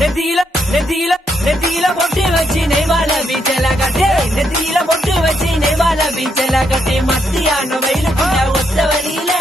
நெத்தியில நெத்தியில நெத்தியில பொட்டு வச்சு நெய்வால பீச்சல கட்டே. நெத்தியில பொட்டு வச்சு நெய்வால பீச்சல கட்டே. மத்தியான வெயிலுக்குள்ள ஒத்த வழியில.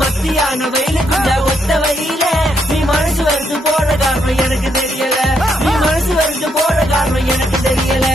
மத்தியான வெயிலுக்குள்ள ஒத்த வழியில. நீ மனசு வருது போற காரணம் எனக்கு தெரியல. நீ மனசு வருது போற காரணம் எனக்கு தெரியல.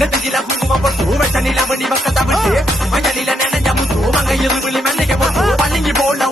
நெத்தியில குங்குமம் பொட்டு வச்ச நிலவணி பக்கத்தை விட்டு மஞ்சளில நினைஞ்ச முத்து மங்க இருவிழி மன்னிக்க போட்டு பள்ளிங்கி போல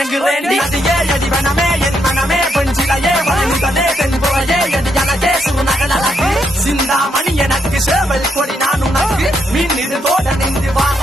உன்னல் மயங்குறேண்டி அடியே அடி வனமே என் மனமே பெண் சிலையே வளைமுதலே தென் புறையே எடி எனக்கே சுருநகல் அழகு சிந்தாமணி எனக்கு சேவல் கொடி நான் உனக்கு மீன் இது தோட நின்று வாரான்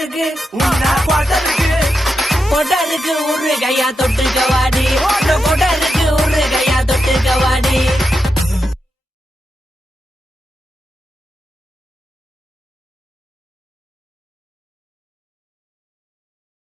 இருக்கு உன்ன பாட்டருக்கு போட்டா இருக்கு ஒரு கையா தொட்டுக்க வாடி. போட்டா இருக்கு